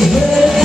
Hey.